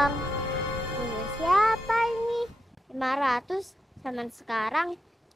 uang. Punya siapa ini? 500 zaman sekarang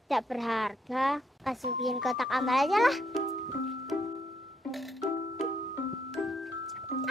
tidak berharga. Masukin kotak amal aja lah.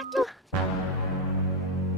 Aduh.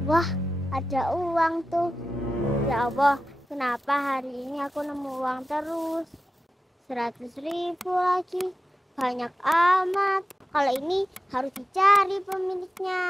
Wah, ada uang tuh. Ya Allah, kenapa hari ini aku nemu uang terus? 100 ribu lagi. Banyak amat. Kalau ini harus dicari pemiliknya.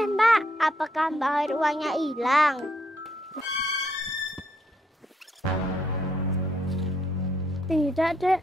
Eh mbak, apakah mbak Hair uangnya hilang? Tidak, Dek.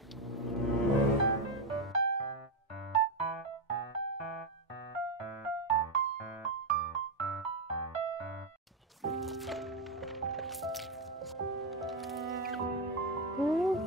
Hmm.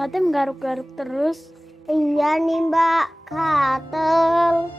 Fatim garuk-garuk terus. Iya nih mbak, gatel.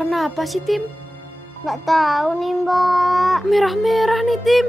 Kenapa sih, Tim? Nggak tahu nih mbak. Merah-merah nih, Tim.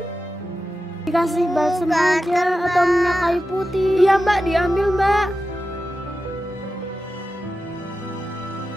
Dikasih balsam aja atau minyak kayu putih. Iya, Mbak, diambil, Mbak.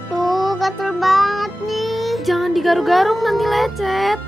Tuh, gatel banget nih. Jangan digaruk-garuk nanti lecet.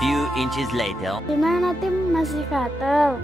Few inches later. Gimana, Tim? Masih gatel?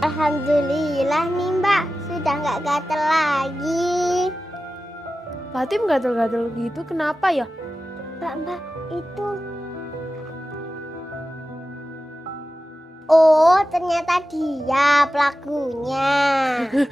Alhamdulillah nih mbak, sudah nggak gatel lagi. Fatim gatel-gatel gitu kenapa ya? Mbak, mbak, itu. Oh, ternyata dia pelakunya.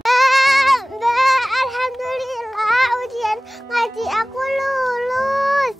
Mbak, mbak, Alhamdulillah ujian ngaji aku lulus.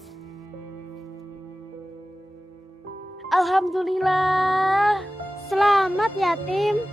Alhamdulillah. Selamat ya, Tim.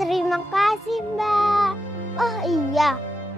Terima kasih mbak.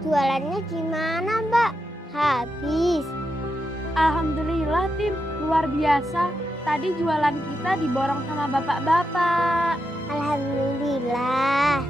Jualannya gimana mbak? Habis. Alhamdulillah, Tim. Luar biasa. Tadi jualan kita diborong sama bapak-bapak. Alhamdulillah.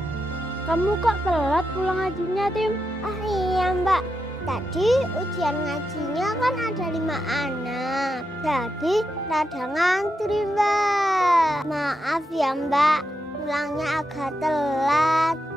Kamu kok telat pulang ngajinya, Tim? Oh iya mbak, tadi ujian ngajinya kan ada lima anak. Jadi rada ngantri mbak. Maaf ya mbak, pulangnya agak telat.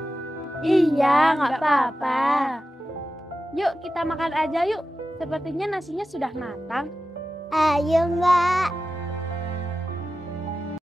Iya, nggak apa-apa. Yuk, kita makan aja yuk. Sepertinya nasinya sudah matang. Ayo mbak.